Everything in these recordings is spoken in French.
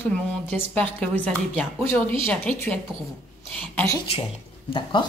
tout le monde, j'espère que vous allez bien. Aujourd'hui, j'ai un rituel pour vous. Un rituel, d'accord?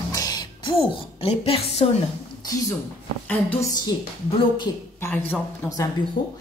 Pour les personnes qui ont un dossier bloqué, par exemple, dans un bureau,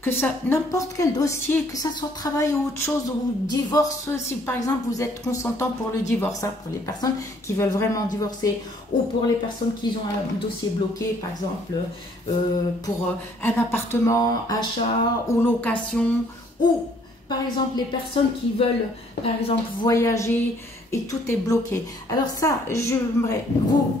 que ça, n'importe quel dossier, que ça soit travail ou autre chose, ou divorce, si par exemple vous êtes consentant pour le divorce, hein, pour les personnes qui veulent vraiment divorcer, ou pour les personnes qui ont un dossier bloqué, par exemple, euh, pour euh, un appartement, achat ou location, ou par exemple, les personnes qui veulent, par exemple, voyager et tout est bloqué. Alors ça, j'aimerais vous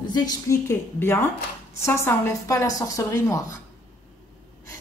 expliquer bien. Ça, ça n'enlève pas la sorcellerie noire.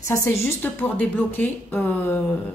Ça, c'est juste pour débloquer euh,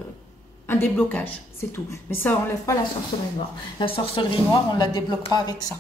un déblocage, c'est tout. Mais ça n'enlève pas la sorcellerie noire. La sorcellerie noire, on ne la débloque pas avec ça.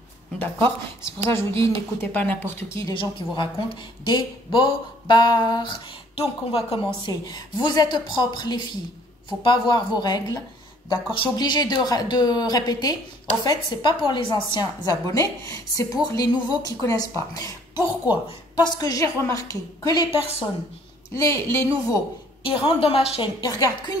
D'accord? C'est pour ça que je vous dis, n'écoutez pas n'importe qui, les gens qui vous racontent des bobards. Donc, on va commencer. Vous êtes propres, les filles faut pas voir vos règles. D'accord Je suis obligée de, répéter. En fait, c'est pas pour les anciens abonnés, c'est pour les nouveaux qui connaissent pas. Pourquoi? Parce que j'ai remarqué que les personnes, les, les nouveaux, ils rentrent dans ma chaîne, ils regardent qu'une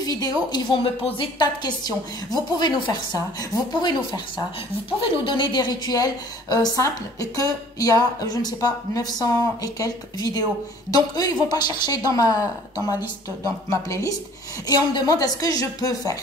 vidéo, ils vont me poser tas de questions. Vous pouvez nous faire ça, vous pouvez nous faire ça, vous pouvez nous donner des rituels euh, simples et qu'il y a, je ne sais pas, 900 et quelques vidéos. Donc eux, ils vont pas chercher dans ma, dans ma liste, dans ma playlist et on me demande est-ce que je peux faire?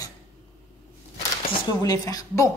C'est ce que vous voulez faire. Bon,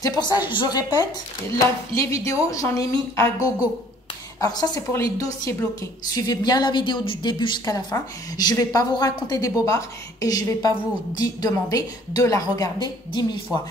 c'est pour ça je répète, les vidéos, j'en ai mis à gogo. Alors ça, c'est pour les dossiers bloqués. Suivez bien la vidéo du début jusqu'à la fin. Je ne vais pas vous raconter des bobards et je ne vais pas vous demander de la regarder dix mille fois.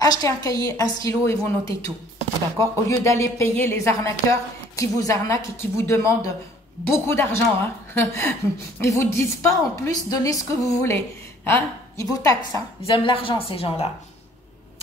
Achetez un cahier, un stylo et vous notez tout. D'accord? Au lieu d'aller payer les arnaqueurs qui vous arnaquent et qui vous demandent beaucoup d'argent. Hein Ils vous disent pas en plus donner ce que vous voulez. Hein? Ils vous taxent. Hein? Ils aiment l'argent, ces gens-là.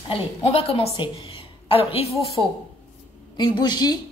Allez, on va commencer. Alors, il vous faut une bougie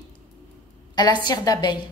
à la cire d'abeille.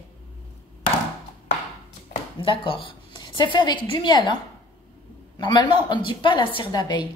D'accord. C'est fait avec du miel. Hein. Normalement, on ne dit pas la cire d'abeille.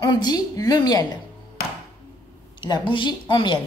On dit le miel. La bougie en miel.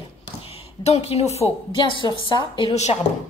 Donc, il nous faut bien sûr ça et le charbon.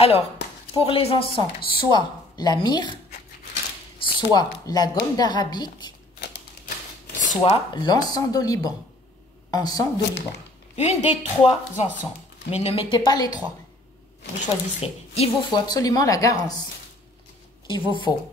Alors, pour les encens, soit la myrrhe, soit la gomme d'arabique, soit l'encens d'oliban. Encens d'oliban. Une des trois encens. Mais ne mettez pas les trois. Vous choisissez. Il vous faut absolument la garance. Il vous faut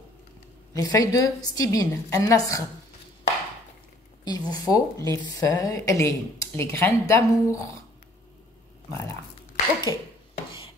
les feuilles de stibine, un nasr. Il vous faut les feuilles, les, les graines d'amour. Voilà. Ok.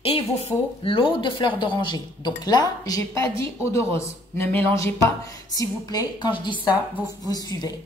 Et il vous faut l'eau de fleur d'oranger. Donc là, j'ai pas dit eau de rose. Ne mélangez pas, s'il vous plaît. Quand je dis ça, vous, vous suivez.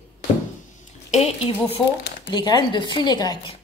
Et il vous faut les graines de funet grec.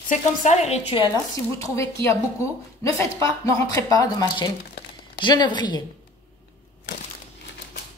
C'est comme ça les rituels. Hein. Si vous trouvez qu'il y a beaucoup, ne faites pas, ne rentrez pas dans ma chaîne. Je ne vrillais.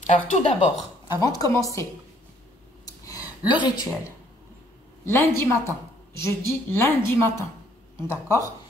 Alors tout d'abord, avant de commencer, le rituel. Lundi matin. Je dis lundi matin. D'accord?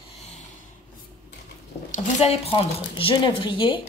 Vous allez prendre genévrier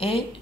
et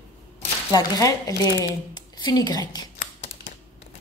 la les grecs.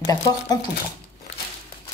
D'accord? En poudre.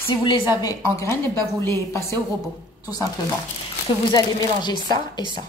Si vous les avez en graines, eh ben vous les passez au robot, tout simplement. Que vous allez mélanger ça et ça.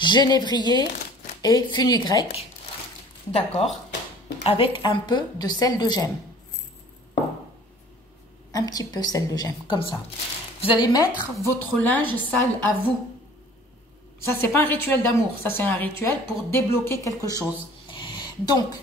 Genévrier et fenugrec, d'accord, avec un peu de sel de gemme. Un petit peu sel de gemme, comme ça. Vous allez mettre votre linge sale à vous. Ça, c'est pas un rituel d'amour, ça c'est un rituel pour débloquer quelque chose. Donc,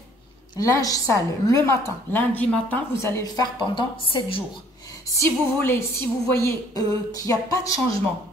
linge sale le matin, lundi matin, vous allez le faire pendant 7 jours. Si vous voulez, si vous voyez euh, qu'il n'y a pas de changement,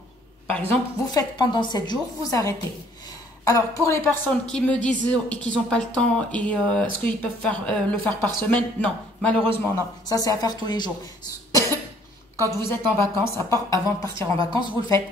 par exemple, vous faites pendant 7 jours, vous arrêtez. Alors, pour les personnes qui me disent qu'ils n'ont pas le temps et euh, est-ce qu'ils peuvent faire, euh, le faire par semaine? Non, malheureusement non. Ça, c'est à faire tous les jours. quand vous êtes en vacances, avant de partir en vacances, vous le faites.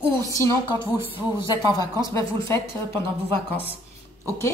Ou sinon, quand vous, vous êtes en vacances, ben, vous le faites pendant vos vacances. OK?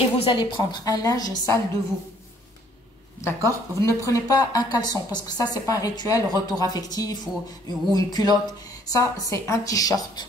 Et vous allez prendre un linge sale de vous. D'accord? Vous ne prenez pas un caleçon, parce que ça, c'est pas un rituel, retour affectif ou, une culotte. Ça, c'est un t-shirt.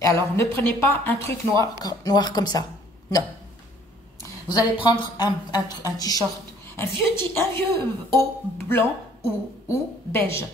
Alors, ne prenez pas un truc noir, noir comme ça. Non. Vous allez prendre un, un, t-shirt, un vieux, un vieux haut blanc ou, ou beige.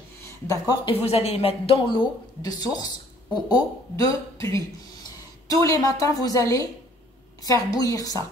D'accord? Et vous allez les mettre dans l'eau de source ou eau de pluie. Tous les matins, vous allez faire bouillir ça.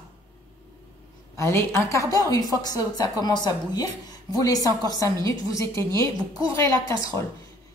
allez, un quart d'heure, une fois que ça, commence à bouillir, vous laissez encore 5 minutes, vous éteignez, vous couvrez la casserole.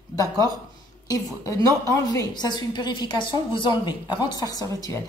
D'accord? Et vous, euh, non, enlevez, ça c'est une purification, vous enlevez avant de faire ce rituel.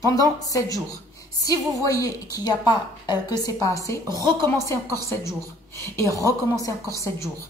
Pendant 7 jours. Si vous voyez qu'il n'y a pas, euh, que c'est pas assez, recommencez encore 7 jours. Et recommencez encore 7 jours.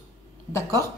D'accord?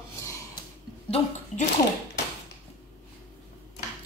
Donc, du coup,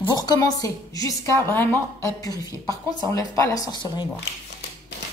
vous recommencez jusqu'à vraiment être purifié. Par contre, ça n'enlève pas la sorcellerie noire.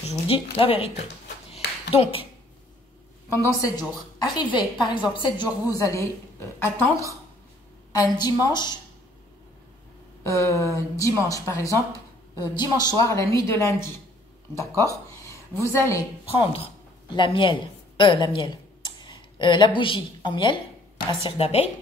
Je vous dis la vérité. Donc, pendant 7 jours, arrivez, par exemple, 7 jours, vous allez euh, attendre un dimanche, euh, dimanche par exemple, euh, dimanche soir, la nuit de lundi. D'accord? Vous allez prendre la miel, la miel, la bougie en miel, à cire d'abeille,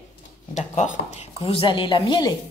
d'accord? Vous allez la mieler.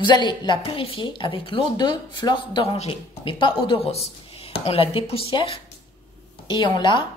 Vous allez la purifier avec l'eau de fleur d'oranger, mais pas eau de rose. On la dépoussière et on la,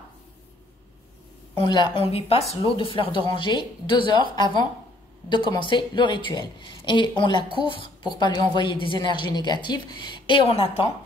on la, on lui passe l'eau de fleur d'oranger deux heures avant de commencer le rituel. Et on la couvre pour pas lui envoyer des énergies négatives et on attend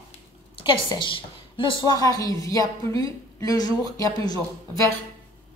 qu'elle sèche. Le soir arrive, il n'y a plus le jour, il n'y a plus le jour. Vers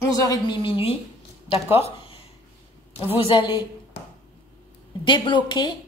11h30 minuit, d'accord? Vous allez débloquer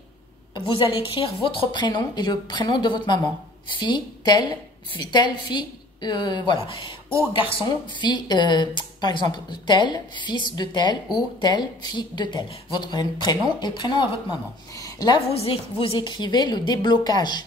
vous allez écrire votre prénom et le prénom de votre maman. Fille, telle, fille, telle, fille, euh, voilà. Ou garçon, fille, euh, par exemple, tel, fils de tel, ou telle, fille de tel. Votre prénom et prénom à votre maman. Là, vous, vous écrivez le déblocage.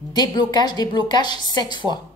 Déblocage, déblocage, sept fois.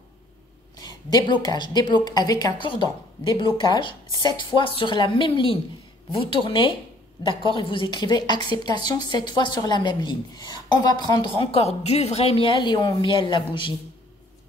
Déblocage, débloc avec un cure-dent. Déblocage, sept fois sur la même ligne. Vous tournez D'accord Et vous écrivez acceptation cette fois sur la même ligne. On va prendre encore du vrai miel et on miel la bougie.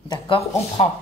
D'accord On prend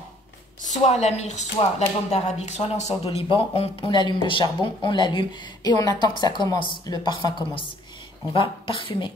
soit la myrrhe, soit la gomme d'arabique, soit l'encens d'oliban. On, on allume le charbon, on l'allume et on attend que ça commence, le parfum commence. On va parfumer.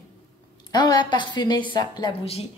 On va parfumer ça, la bougie.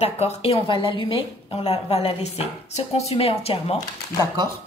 D'accord Et on va l'allumer, on la, va la laisser se consumer entièrement. D'accord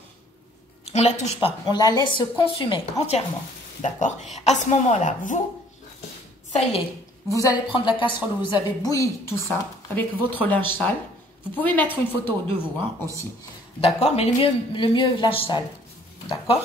On la touche pas, on la laisse se consumer entièrement. D'accord À ce moment-là, vous, ça y est, vous allez prendre la casserole où vous avez bouilli tout ça avec votre linge sale. Vous pouvez mettre une photo de vous hein, aussi. D'accord Mais le mieux, le mieux, linge sale. D'accord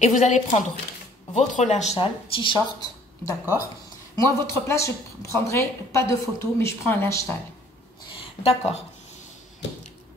Et vous allez prendre votre linge sale, t-shirt. D'accord Moi, votre place, je prendrai pas de photo, mais je prends un linge sale. D'accord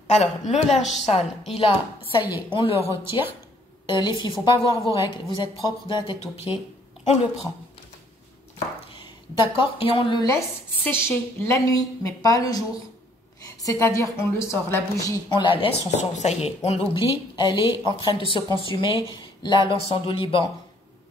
alors, le linge sale, il a, ça y est, on le retire. Euh, les filles, il ne faut pas voir vos règles. Vous êtes propre de la tête aux pieds. On le prend. D'accord? Et on le laisse sécher la nuit, mais pas le jour. C'est-à-dire, on le sort, la bougie, on la laisse, on sort, ça y est, on l'oublie, elle est en train de se consumer. Là, l'encens d'oliban,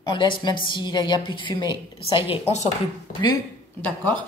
on laisse, même s'il n'y a plus de fumée, ça y est, on s'occupe plus, d'accord?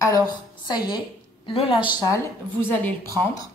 Alors, ça y est, le linge sale, vous allez le prendre,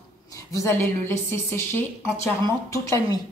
vous allez le laisser sécher entièrement toute la nuit.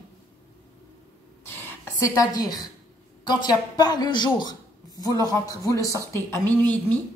C'est-à-dire, quand il n'y a pas le jour, vous le, vous le sortez à minuit et demi,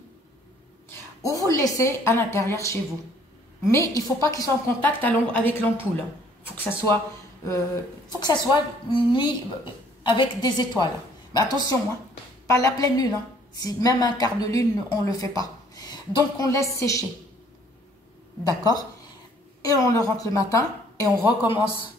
ou vous le laissez à l'intérieur chez vous. Mais il ne faut pas qu'il soit en contact avec l'ampoule. Il faut que ça soit, euh, nuit euh, avec des étoiles. Mais attention, hein, pas la pleine lune. Hein. Si, même un quart de lune, on ne le fait pas. Donc, on laisse sécher. D'accord? Et on le rentre le matin et on recommence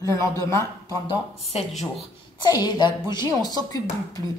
le lendemain pendant 7 jours. Ça y est, la bougie, on s'occupe plus.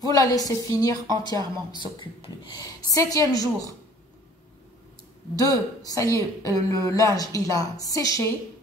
Vous la laissez finir entièrement, s'occupe plus. Septième jour, deux, ça y est, euh, le linge, il a séché,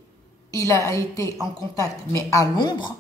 il a été en contact, mais à l'ombre,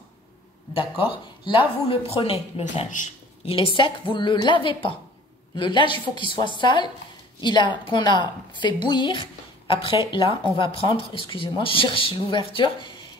d'accord Là, vous le prenez, le linge. Il est sec, vous ne le lavez pas. Le linge, il faut qu'il soit sale, il a qu'on a fait bouillir. Après, là, on va prendre, excusez-moi, je cherche l'ouverture,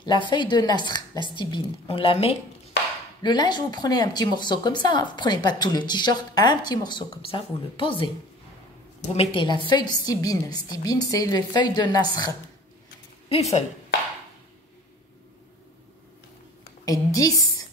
la feuille de nasr, la stibine. On la met. Le linge, vous prenez un petit morceau comme ça. Hein. Vous prenez pas tout le t-shirt, un petit morceau comme ça, vous le posez. Vous mettez la feuille de stibine. Stibine, c'est les feuilles de nasr. Une feuille. Et 10,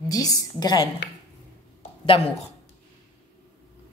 10 graines d'amour.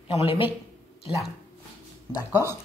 Et on les met là. D'accord?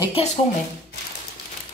Et qu'est-ce qu'on met?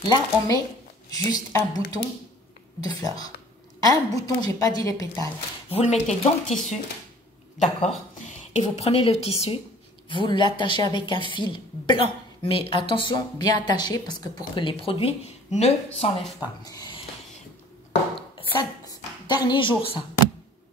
Là, on met juste un bouton de fleurs. Un bouton, j'ai pas dit les pétales. Vous le mettez dans le tissu, d'accord? Et vous prenez le tissu vous l'attachez avec un fil blanc. Mais attention, bien attaché, parce que pour que les produits ne s'enlèvent pas. Dernier jour, ça.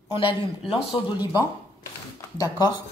On allume l'ensemble du Liban, d'accord?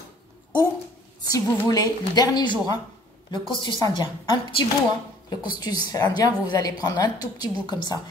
Ou, si vous voulez, le dernier jour, hein, le costus indien. Un petit bout, hein. Le costus indien, vous allez prendre un tout petit bout comme ça.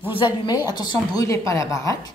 Vous allumez, attention, brûlez pas la baraque.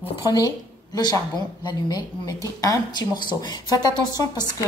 Vous prenez le charbon, l'allumez, vous mettez un petit morceau. Faites attention parce que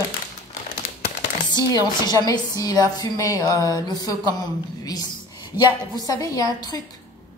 si on ne sait jamais s'il a fumé euh, le feu comme il, y a, vous savez, il y a un truc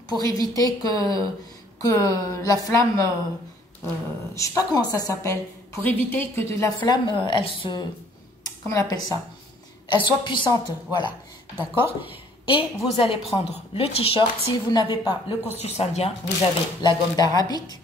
pour éviter que que la flamme, euh, euh, je sais pas comment ça s'appelle, pour éviter que de la flamme, elle se, comment on appelle ça, elle soit puissante, voilà, d'accord? Et vous allez prendre le t-shirt. Si vous n'avez pas le costus indien, vous avez la gomme d'arabique,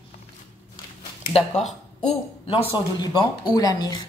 d'accord, ou l'ensemble du Liban, ou la myrrhe.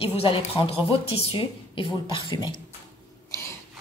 Et vous allez prendre votre tissu et vous le parfumez.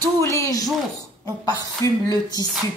Tous les jours, on parfume le tissu.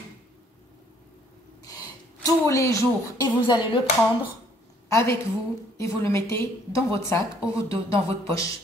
Tous les jours. Et vous allez le prendre avec vous et vous le mettez dans votre sac ou dans votre poche.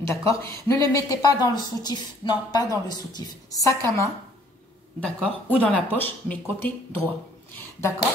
D'accord Ne le mettez pas dans le soutif. Non, pas dans le soutif. Sac à main. D'accord Ou dans la poche, mais côté droit. D'accord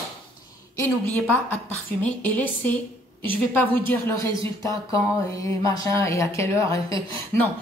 Et n'oubliez pas à parfumer et laissez. Je ne vais pas vous dire le résultat quand et machin et à quelle heure. non.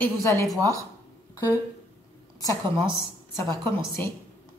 Et vous allez voir que ça commence, ça va commencer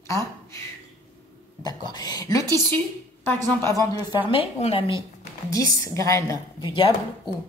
à... D'accord. Le tissu, par exemple, avant de le fermer, on a mis 10 graines du diable ou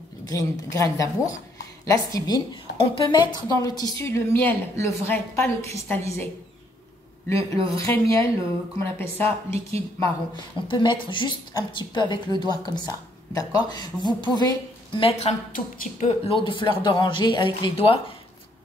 graines d'amour, la stibine. On peut mettre dans le tissu le miel, le vrai, pas le cristallisé. Le, vrai miel, comment on appelle ça, liquide marron. On peut mettre juste un petit peu avec le doigt comme ça, d'accord? Vous pouvez mettre un tout petit peu l'eau de fleur d'oranger avec les doigts,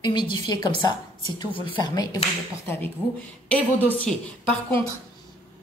humidifier comme ça, c'est tout, vous le fermez et vous le portez avec vous. Et vos dossiers. Par contre,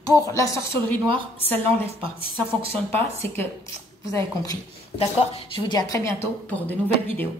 pour la sorcellerie noire, ça ne l'enlève pas. Si ça ne fonctionne pas, c'est que vous avez compris. D'accord? Je vous dis à très bientôt pour de nouvelles vidéos.